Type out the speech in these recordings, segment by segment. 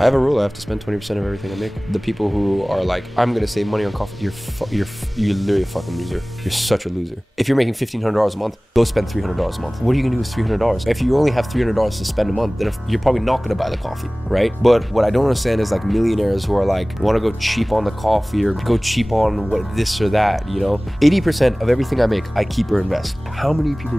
I have a rule. I have to spend 20% of everything I make. The people who are like, I'm to save money on coffee, you're, you're, you're literally a fucking loser. You're such a loser. If you're making $1,500 a month, go spend $300 a month. What are you to do with $300? If you only have $300 to spend a month, then if, you're probably not to buy the coffee, right? But what I don't understand is like millionaires who are like, want to go cheap on the coffee or go cheap on what this or that, you know? 80% of everything I make, I keep or invest. How many people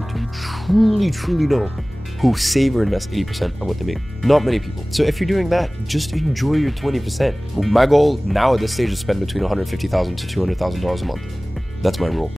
do you truly, truly know who save or invest 80% of what they make. Not many people. So if you're doing that, just enjoy your 20%. My goal now at this stage is spend between 150,000 to $200,000 a month. That's my rule.